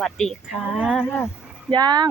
วัสดีค่ะ ยัง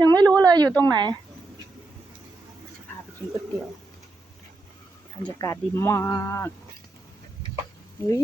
ยังไม่รู้เลยอยู่ตรงไหน จะพาไปกินก๋วยเตี๋ยวบรรยากาศดีมากอุ้ย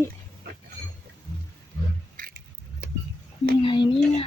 นี่ไงนี่ไง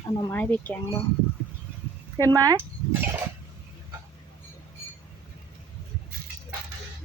เอาหน่อไม้ไปแกงบ้างเห็นไหม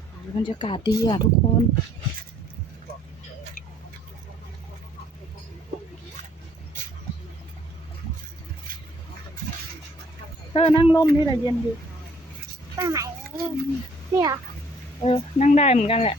โอ้ยบรรยากาศดีอะทุกคน เธอนั่งร่มนี่แหละเย็นดีตรงไหนเนี่ยเออ นั่งได้เหมือนกันแหละ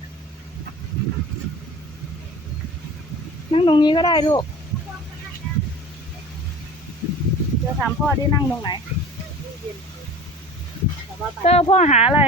นั่งตรงนี้ก็ได้ลูกเดี๋ยวถามพ่อที่นั่งตรงไหนเตอร์พ่อหาอะไร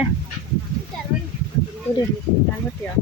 ดูดิร้านก๋วยเตี๋ยว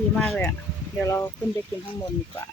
ดีมากเลยอะ เดี๋ยวเราขึ้นไปกินข้างบนดีกว่า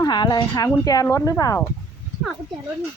พ่อหาอะไร หากุญแจรถหรือเปล่า หากุญแจรถเนี่ย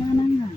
น่านั่งอะ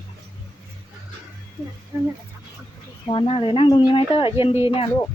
เราอยากจะจับคนดีร้อนมากเลยนั่งตรงนี้ไหมเตอร์เย็นดีเนี่ยลูก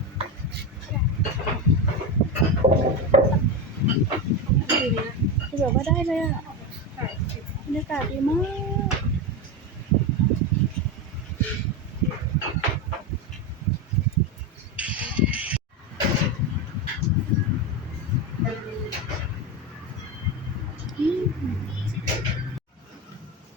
คือแบบว่าได้เลยอะบรรยากาศดีมาก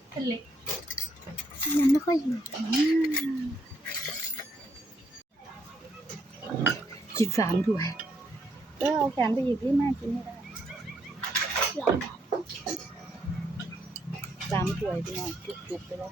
เป็นเล็กยังไม่ค่อยหิวกินสามถ้วยเตอร์เอาแขนไปหยิบที่แม่กินไม่ได้ยอมสามถ้วยพี่น้องจุกๆไปแล้ว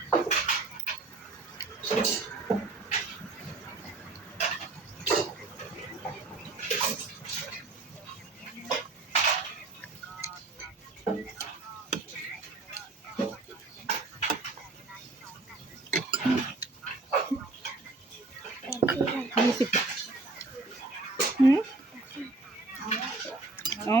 เอ้า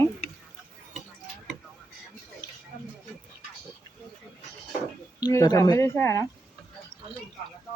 มีแบบไม่ได้แช่นะ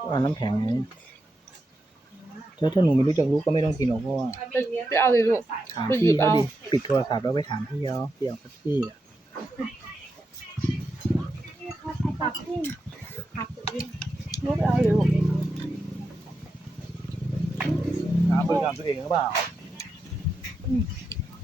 เอาน้ำแข็งไงถ้าถ้าหนูไม่รู้จักลูกก็ไม่ต้องกินหรอกเพราะว่าไปเอาเลยลูก ถามไปหยิพี่บเขาเอาดิปิดโทรศัพท์แล้วไปถามพี่เขาพี่เอาครับพี่อะปักที่ลูกไปเอาเลยลูกถามบริการตัวเองหรือเปล่า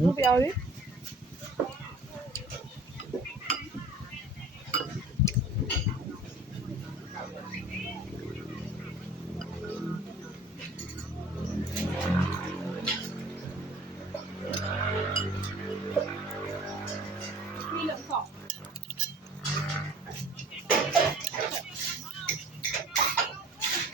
ลูกไ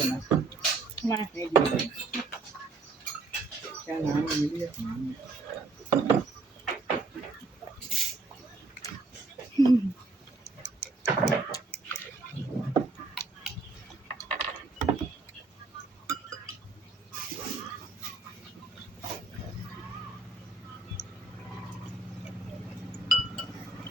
หาไม่เจอนะมาให้ดีเลยแค่น้ำมันไม่รู้จักหาเนี่ย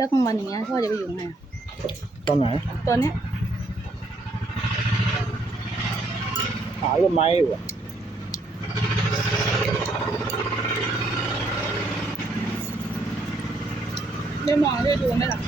แล้วกลางวันอย่างเงี้ยพ่อจะไปอยู่ไงอะตอนไหนตัวเนี้ยหาต้นไม้อยู่อะได้มองได้ดูไหมล่ะ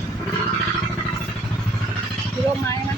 ดูร่มไม้ไหม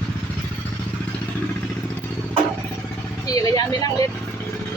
ขี่จักรยานไปนั่งเล่น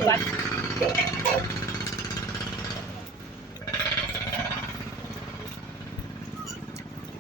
วัด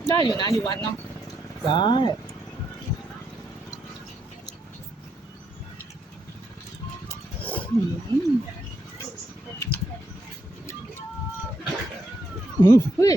ได้อยู่นะอยู่วัดเนาะได้อืมอืมเฮ้ย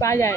ปลาใหญ่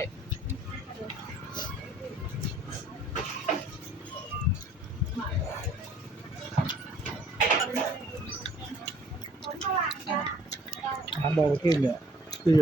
น้ำบอลที่เนี่ยคือ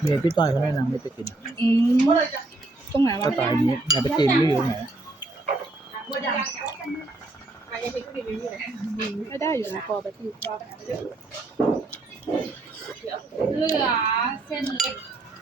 เมียพี่ต้อยเขาแนะนำให้ไปกินอืมตรงไหนก็วะตายอย่างนี้อย่าไปกินไม่อยู่ตรงไหนไม่ได้อยู่นะพอไปที่เหลือเส้นเล็ก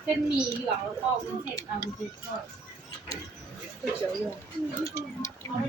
เส้นหมี่เหลือแล้วก็วุ้นเส้นอะวุ้นเส้นทอดก๋วยเตี๋ยวเรือ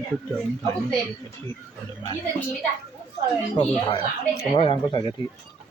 ทุกเจิมทำกะทิผลไม้นี่เส้นหมี่ไหมจ๊ะก็คือขายผมว่าทางก็ใส่กะทิ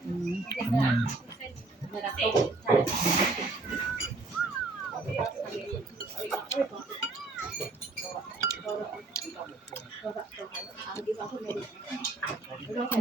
อืมอืม เดี๋ยวเราต้มใช่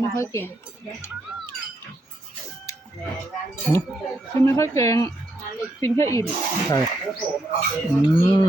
ไม่ค่อยเก่งหืมกินไม่ค่อยเก่งกินแค่อิ่มใช่อืม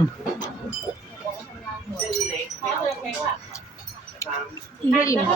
กินแค่อิ่มพอ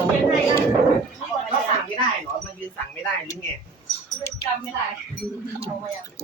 ก็สั่งไม่ได้เหรอมันยืนสั่งไม่ได้หรือไง จำไม่ได้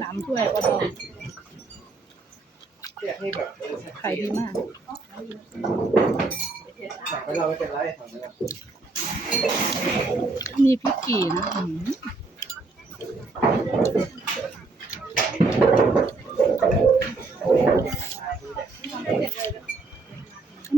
สามถ้วยก็พออยากให้แบบเออขายดีมาก สั่งไปเราไม่เป็นไรสั่งไปเรามีพริกกี่นะอืม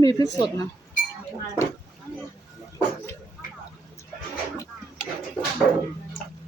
มีพริกสดนะดี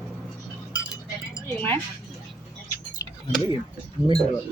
องอีกไหมมันไม่อิ่มมันไม่เดือด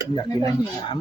มันอยากกินน้ำสาม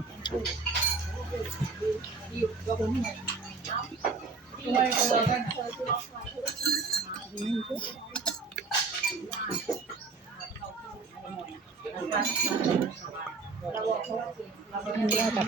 อันนี้แบบ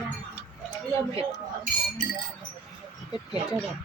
เริ่มเผ็ดเผ็ดเผ็ดจะแบบ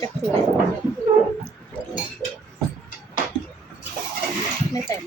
จะขว ไม่เต็ม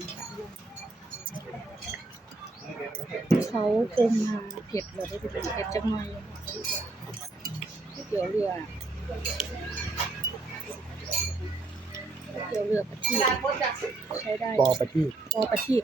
เขาปรุงมาเผ็ดแบบไม่เผ็ดเผ็ดจังหน่อยก๋วยเตี๋ยวเรือก๋วยเตี๋ยวเรือปะทีใช้ได้ปอไปที่ปอปะที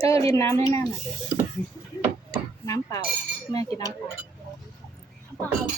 เออริมน้ำให้แม่หน่อยน้ำเปล่า แม่กินน้ำเปล่า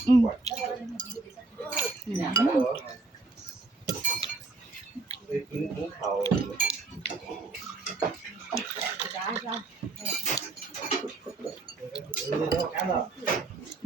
อืมอืมกินของเขา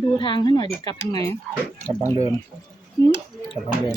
ดูทางให้หน่อยดิกลับทางไหนกับทางเดิมหืมกับทางเดิม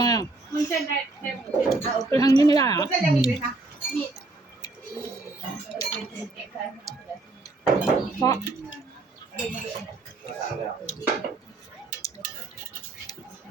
มาวุ้นเส้นได้ได้วุ้นเส้นไปทางนี้ไม่ได้เหรอเส้นยังมีไหมคะเพราะ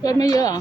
รถไม่เยอะเหรอ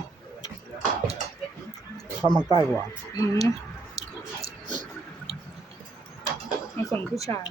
เพราะมันใกล้กว่าอืมในส่วนผู้ชาย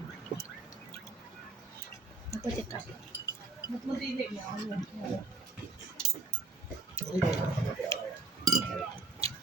แล้วก็จะกลับ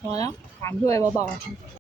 พอแล้วถามด้วยเบาๆ